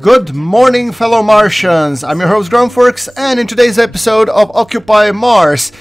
Good morning, fellow Martians. I'm your host, GrunfWorks, and in today's episode of Occupy Mars,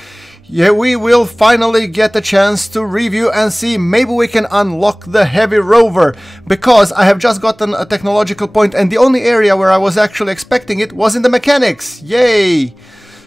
yeah, we will finally get a chance to review and see maybe we can unlock the heavy rover because I have just gotten a technological point and the only area where I was actually expecting it was in the mechanics. Yay!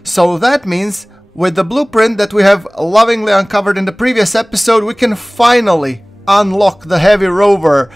So that means with the blueprint that we have lovingly uncovered in the previous episode, we can finally unlock the heavy rover.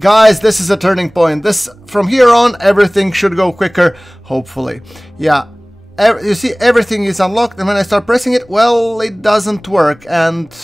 Guys, this is a turning point. This from here on everything should go quicker, hopefully. Yeah, you see everything is unlocked and when I start pressing it, well, it doesn't work and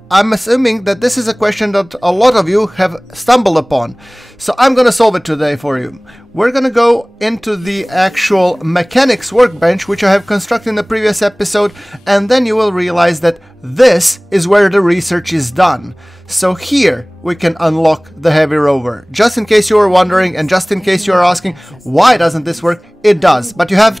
I'm assuming that this is a question that a lot of you have stumbled upon. So I'm gonna solve it today for you. We're gonna go into the actual mechanics workbench which I have constructed in the previous episode and then you will realize that this is where the research is done. So here we can unlock the heavy rover. Just in case you were wondering and just in case you are asking why doesn't this work, it does, but you have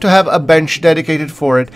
to have a bench dedicated for it.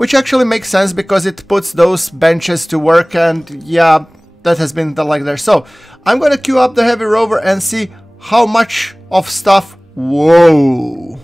Which actually makes sense because it puts those benches to work and yeah, that has been the like there. So I'm gonna queue up the heavy rover and see how much of stuff, whoa,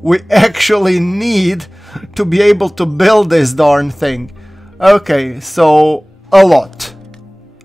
we actually need to be able to build this darn thing. Okay, so a lot.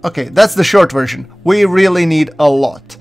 Okay, that's the short version. We really need a lot.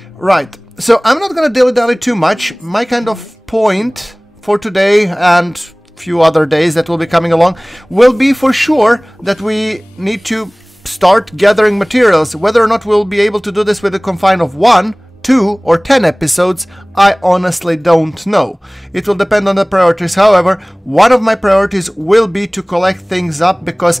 Right, so I'm not gonna dilly-dally too much. My kind of point for today and few other days that will be coming along will be for sure that we need to start gathering materials. Whether or not we'll be able to do this with a confine of one, two, or ten episodes, I honestly don't know. It will depend on the priorities. However, one of my priorities will be to collect things up because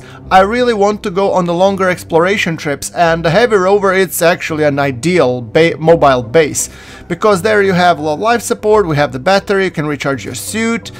I really want to go on the longer exploration trips and the Heavy Rover it's actually an ideal ba mobile base because there you have a lot of life support, we have the battery, you can recharge your suit,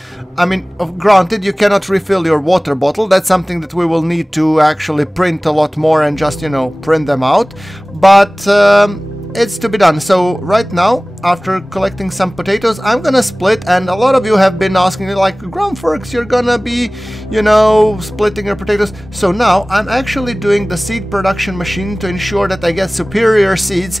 I mean, granted, you cannot refill your water bottle. That's something that we will need to actually print a lot more and just, you know, print them out. But um, it's to be done. So right now, after collecting some potatoes, I'm gonna split. And a lot of you have been asking, me like, GrunfWorks, you're gonna be, you know, splitting your potatoes. So now I'm actually doing the seed production machine to ensure that I get superior seeds.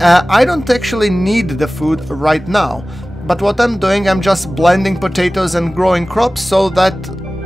Uh, I don't actually need the food right now. But what I'm doing, I'm just blending potatoes and growing crops so that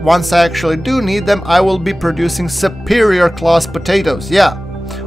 once I actually do need them, I will be producing superior class potatoes. Yeah,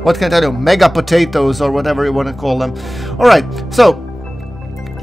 what can I you? Mega potatoes or whatever you want to call them. Alright, so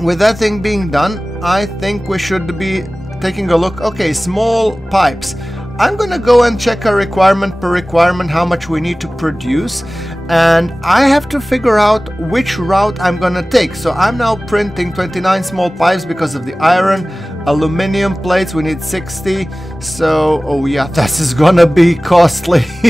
with that thing being done, I think we should be taking a look. Okay, small pipes. I'm gonna go and check a requirement per requirement how much we need to produce and I have to figure out which route I'm gonna take. So I'm now printing 29 small pipes because of the iron, aluminium plates, we need 60. So, oh yeah, this is gonna be costly.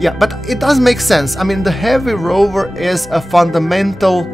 yeah, but it does make sense. I mean, the Heavy Rover is a fundamental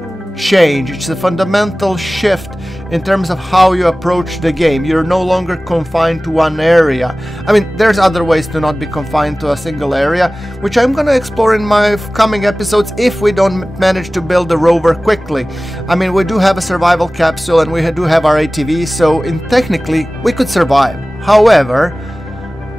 change. It's a fundamental shift in terms of how you approach the game. You're no longer confined to one area. I mean, there's other ways to not be confined to a single area, which I'm gonna explore in my coming episodes if we don't manage to build the rover quickly. I mean, we do have a survival capsule and we do have our ATV, so in technically we could survive. However,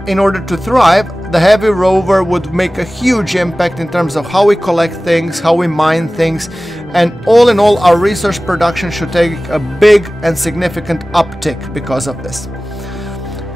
in order to thrive, the heavy rover would make a huge impact in terms of how we collect things, how we mine things, and all in all, our research production should take a big and significant uptick because of this.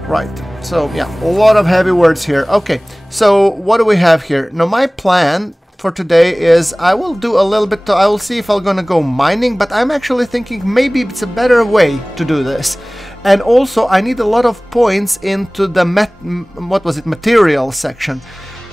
Right, so yeah, a lot of heavy words here. Okay, so what do we have here? Now, my plan for today is I will do a little bit, I will see if I'm gonna go mining, but I'm actually thinking maybe it's a better way to do this. And also I need a lot of points into the what was it material section.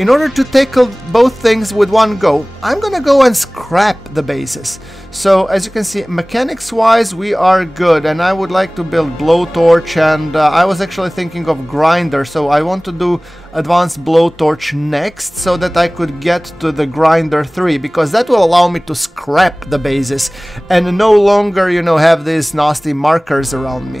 In order to tackle both things with one go, I'm gonna go and scrap the bases. So as you can see, mechanics wise we are good and I would like to build blowtorch and uh, I was actually thinking of grinder so I want to do advanced blowtorch next so that I could get to the grinder 3 because that will allow me to scrap the bases and no longer you know have these nasty markers around me.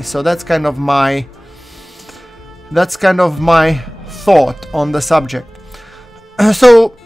So that's kind of my that's kind of my thought on the subject. so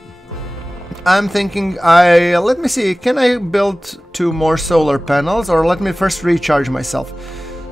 I'm thinking I let me see can I build two more solar panels or let me first recharge myself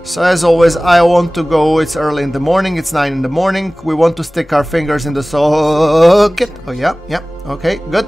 so as always I want to go it's early in the morning it's 9 in the morning we want to stick our fingers in the socket oh yeah yeah okay good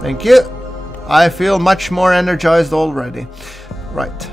thank you I feel much more energized already. Right.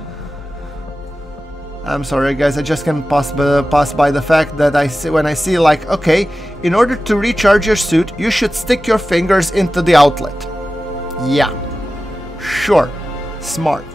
I'm sorry guys, I just can't pass, by, pass by the fact that I see when I see like, okay, in order to recharge your suit, you should stick your fingers into the outlet. Yeah. Sure. Smart.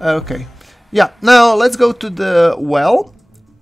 Okay. Yeah, now let's go to the well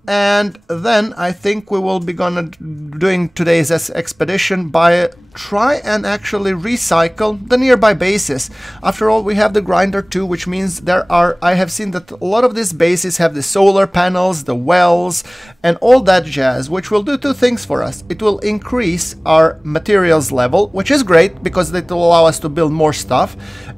and then I think we will be gonna doing today's expedition by try and actually recycle the nearby bases. After all, we have the grinder too, which means there are, I have seen that a lot of these bases have the solar panels, the wells, and all that jazz, which will do two things for us. It will increase our materials level, which is great because it will allow us to build more stuff.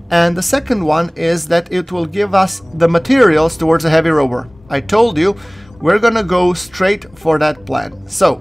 And the second one is that it will give us the materials towards a heavy rover. I told you, we're gonna go straight for that plan. So,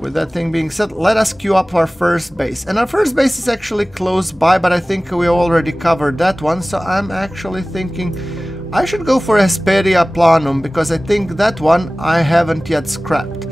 with that thing being said, let us queue up our first base. And our first base is actually close by, but I think we already covered that one, so I'm actually thinking I should go for Hesperia Planum, because I think that one I haven't yet scrapped.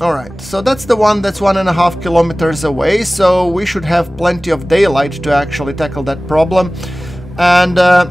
Alright, so that's the one that's one and a half kilometers away, so we should have plenty of daylight to actually tackle that problem. And, uh,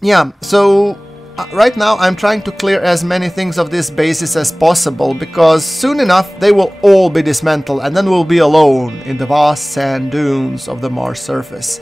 yeah, so uh, right now I'm trying to clear as many things of this basis as possible, because soon enough they will all be dismantled and then we'll be alone in the vast sand dunes of the Mars surface.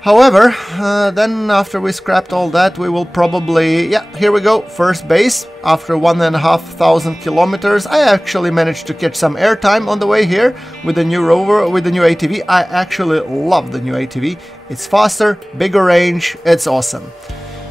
However, uh, then after we scrapped all that, we will probably... Yeah, here we go, first base. After one and a half thousand kilometers, I actually managed to catch some airtime on the way here with the new rover, with the new ATV. I actually love the new ATV. It's faster, bigger range, it's awesome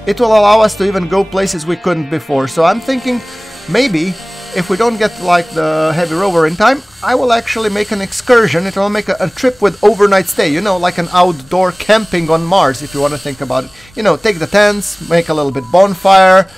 it will allow us to even go places we couldn't before. So I'm thinking maybe if we don't get like the heavy rover in time, I will actually make an excursion. It will make a, a, trip with overnight stay, you know, like an outdoor camping on Mars, if you want to think about it. You know, take the tents, make a little bit bonfire,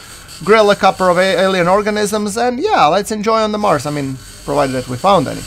grill a couple of alien organisms, and yeah, let's enjoy on the Mars. I mean, provided that we found any.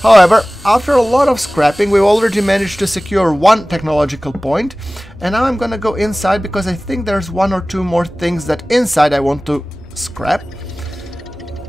However, after a lot of scrapping, we already managed to secure one technological point, and now I'm gonna go inside because I think there's one or two more things that inside I want to scrap.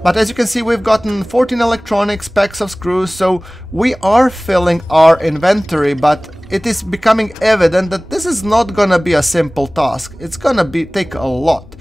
But as you can see, we've gotten 14 electronics, packs of screws, so we are filling our inventory, but it is becoming evident that this is not gonna be a simple task. It's gonna be take a lot.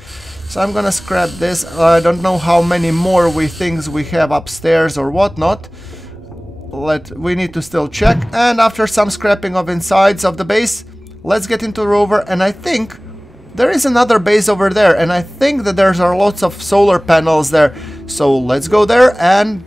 So I'm gonna scrap this. I don't know how many more we things we have upstairs or whatnot let we need to still check and after some scrapping of insides of the base let's get into the rover and I think there is another base over there and I think that there's are lots of solar panels there. So let's go there and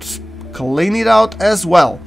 clean it out as well.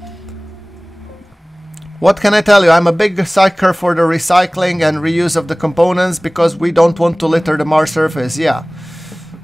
What can I tell you? I'm a big sucker for the recycling and reuse of the components because we don't want to litter the Mars surface. Yeah.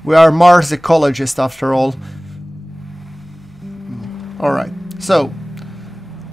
We are Mars ecologists after all. Alright so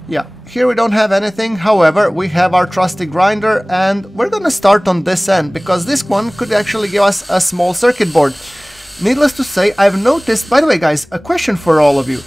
yeah, here we don't have anything, however, we have our trusty grinder and we're gonna start on this end because this one could actually give us a small circuit board. Needless to say, I've noticed, by the way guys, a question for all of you.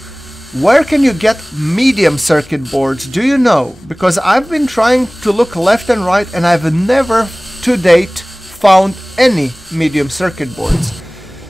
Where can you get medium circuit boards, do you know? Because I've been trying to look left and right and I've never to date found any medium circuit boards.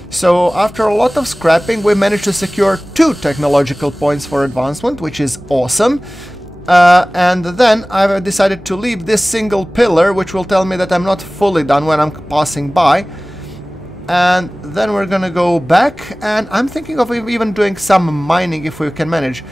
So after a lot of scrapping we managed to secure two technological points for advancement, which is awesome. Uh, and then I've decided to leave this single pillar, which will tell me that I'm not fully done when I'm passing by. And then we're gonna go back, and I'm thinking of even doing some mining if we can manage.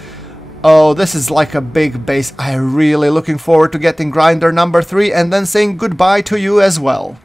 Oh, this is like a big base. I'm really looking forward to getting grinder number 3 and then saying goodbye to you as well.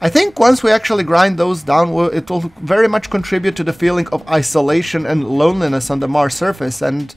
I think once we actually grind those down, it will very much contribute to the feeling of isolation and loneliness on the Mars surface. And,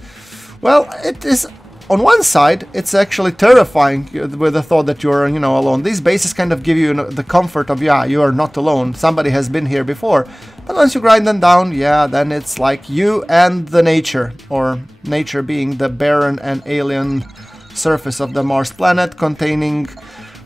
well, it is... On one side, it's actually terrifying uh, with the thought that you're, you know, alone. These bases kind of give you the comfort of, yeah, you are not alone. Somebody has been here before. But once you grind them down, yeah, then it's like you and the nature. Or nature being the barren and alien surface of the Mars planet containing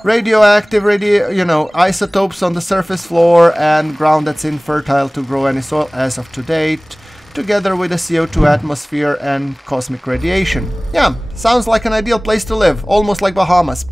radioactive radio, you know, isotopes on the surface floor and ground that's infertile to grow any soil as of to date, together with a CO2 atmosphere and cosmic radiation. Yeah, sounds like an ideal place to live, almost like Bahamas.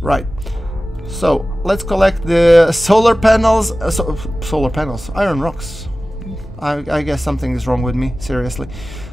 Right. So, let's collect the solar panels, uh, so, solar panels, iron rocks. I, I, guess something is wrong with me, seriously.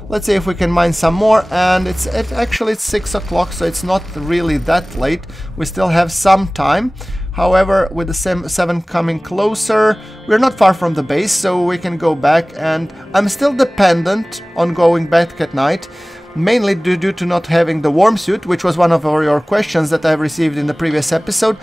Let's see if we can mine some more. And it's it, actually it's 6 o'clock, so it's not really that late. We still have some time. However, with the 7 coming closer, we're not far from the base, so we can go back. And I'm still dependent on going back at night mainly due, to not having the warm suit, which was one of your questions that I've received in the previous episode.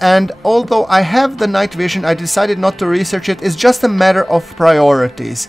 And although I have the night vision, I decided not to research it. It's just a matter of priorities.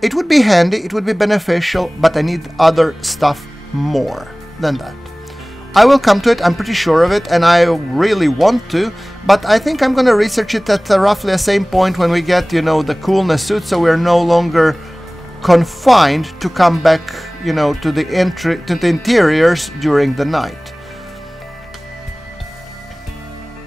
It would be handy, it would be beneficial, but I need other stuff more than that. I will come to it, I'm pretty sure of it, and I really want to, but I think I'm gonna research it at uh, roughly the same point when we get, you know, the coolness suit, so we're no longer confined to come back, you know, to the entry to the interiors during the night.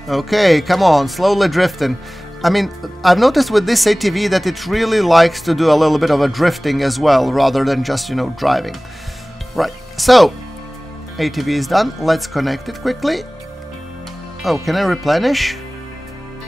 Okay, come on, slowly drifting. I mean, I've noticed with this ATV that it really likes to do a little bit of a drifting as well, rather than just, you know, driving. Right, so, ATV is done. Let's connect it quickly. Oh, can I replenish?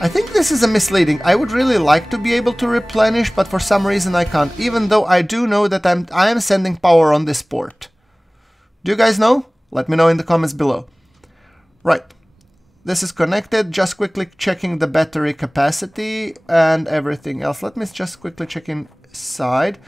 I think this is a misleading. I would really like to be able to replenish, but for some reason I can't, even though I do know that I'm, I am sending power on this port. Do you guys know? Let me know in the comments below. Right. This is connected, just quickly checking the battery capacity and everything else. Let me just quickly check inside.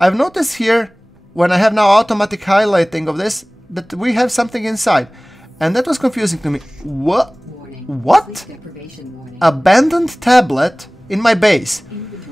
I've noticed here, when I have now automatic highlighting of this, that we have something inside. And that was confusing to me. What? What? Abandoned tablet in my base.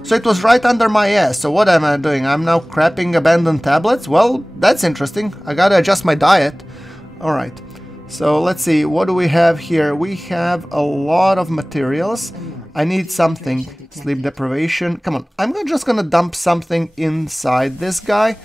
So it was right under my ass. So what am I doing? I'm now crapping abandoned tablets? Well, that's interesting. I gotta adjust my diet. Alright. So let's see, what do we have here? We have a lot of materials. I need something. Sleep deprivation. Come on, I'm just gonna dump something inside this guy.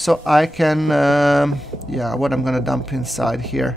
So I can, um, yeah, what I'm gonna dump inside here.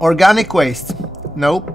Organic waste. Nope.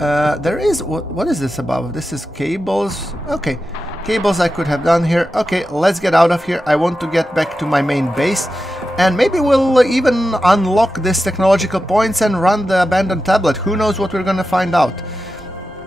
Uh, there is, what, what is this above? This is cables. Okay, cables I could have done here. Okay, let's get out of here. I want to get back to my main base. And maybe we'll even unlock this technological points and run the abandoned tablet. Who knows what we're gonna find out.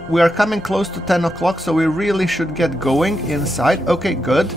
We are coming close to 10 o'clock, so we really should get going inside. Okay, good.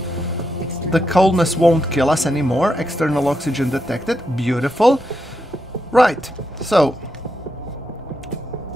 The coldness won't kill us anymore. External oxygen detected. Beautiful. Right, so...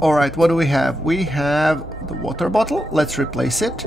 Alright, what do we have? We have the water bottle. Let's replace it.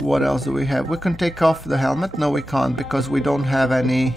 What else do we have? We can take off the helmet. No, we can't because we don't have any...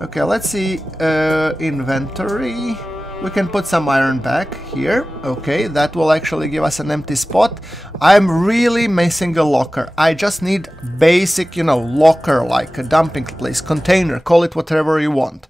Okay, let's see. Uh, inventory. We can put some iron back here. Okay, that will actually give us an empty spot. I'm really missing a locker. I just need basic, you know, locker like a dumping place, container, call it whatever you want.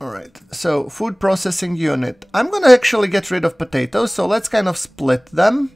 Alright, so food processing unit. I'm gonna actually get rid of potatoes, so let's kind of split them.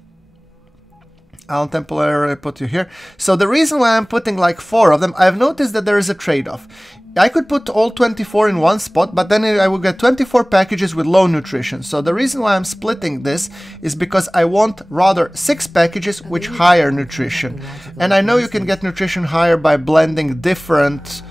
I'll temporarily put you here. So the reason why I'm putting like four of them, I've noticed that there is a trade-off. I could put all 24 in one spot, but then I would get 24 packages with low nutrition. So the reason why I'm splitting this is because I want rather 6 packages with higher nutrition. And I know you can get nutrition higher by blending different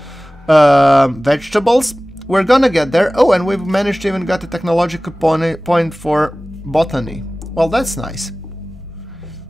uh, vegetables. We're gonna get there. Oh, and we've managed to even get a technological point for botany. Well, that's nice.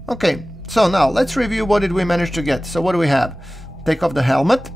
Okay, so now, let's review what did we manage to get. So what do we have? Take off the helmet.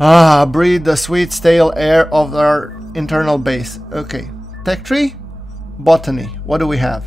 Ah, breathe the sweet stale air of our internal base. Okay, tech tree, botany. What do we have?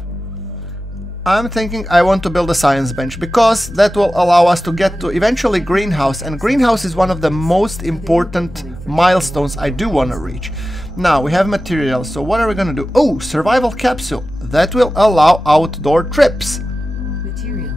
I'm thinking I want to build a science bench because that will allow us to get to eventually greenhouse and greenhouse is one of the most important milestones I do want to reach. Now we have materials, so what are we gonna do? Oh, survival capsule. That will allow outdoor trips.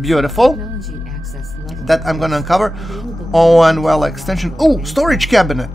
Beautiful. That I'm gonna uncover. Oh, and well, extension. Oh, storage cabinet.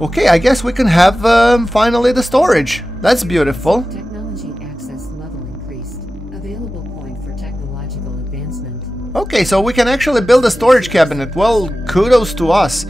Okay, I guess we can have um, finally the storage. That's beautiful. Technology access level increased. Available point for technological advancement. Okay, so we can actually build a storage cabinet. Well, kudos to us.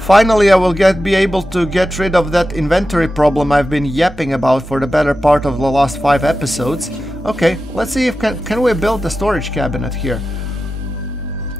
Finally, I will get be able to get rid of that inventory problem I've been yapping about for the better part of the last five episodes. Okay, let's see if can, can we build the storage cabinet here.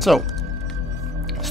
So,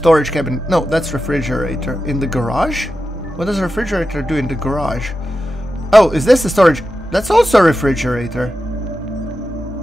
storage cabinet. No, that's refrigerator. In the garage? What does a refrigerator do in the garage? Oh, is this the storage? That's also a refrigerator.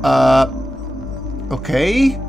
Uh, okay.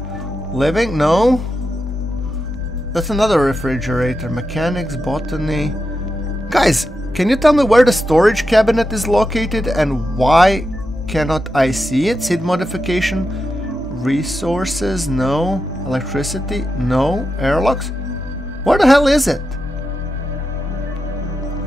Living? No. That's another refrigerator. Mechanics, botany. Guys, can you tell me where the storage cabinet is located and why cannot I see it? Seed modification? Resources? No. Electricity? No. Airlocks? Where the hell is it?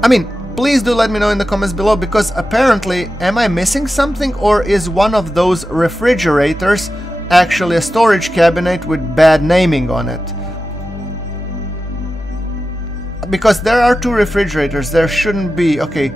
I mean, please do let me know in the comments below because apparently am I missing something or is one of those refrigerators actually a storage cabinet with bad naming on it? Because there are two refrigerators, there shouldn't be, okay,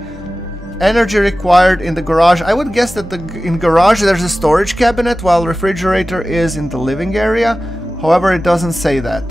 energy required in the garage. I would guess that the, in garage there's a storage cabinet while refrigerator is in the living area. However, it doesn't say that.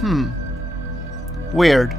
Hmm. Weird.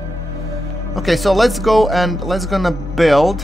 Okay, so let's go and let's gonna build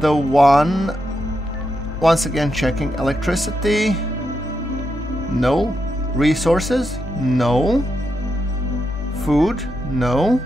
the one once again checking electricity. No. Resources? No. Food? No.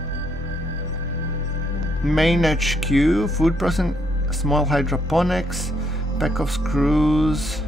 Main HQ food processing small hydroponics pack of screws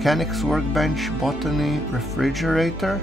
mechanics workbench botany refrigerator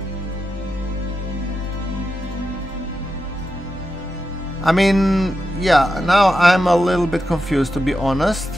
I mean, yeah, now I'm a little bit confused to be honest.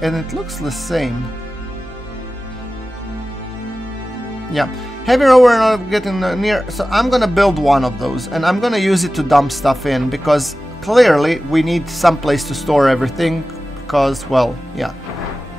And it looks the same. Yeah, heavy rover not getting near, so I'm gonna build one of those and I'm gonna use it to dump stuff in because clearly we need some place to store everything because, well, yeah.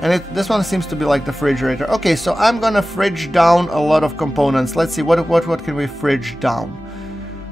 And it, this one seems to be like the refrigerator. Okay, so I'm gonna fridge down a lot of components. Let's see, what, what, what can we fridge down?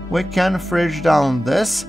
We can fridge down this.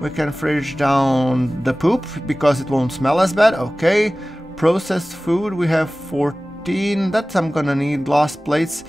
We can fridge down the poop because it won't smell as bad. Okay. Processed food, we have 14. That I'm gonna need. Glass plates.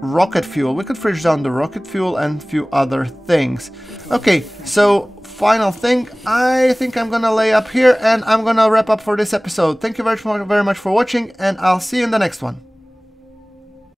Rocket fuel. We could fridge down the rocket fuel and few other things. Okay, so final thing. I think I'm gonna lay up here and I'm gonna wrap up for this episode. Thank you very, very much for watching and I'll see you in the next one.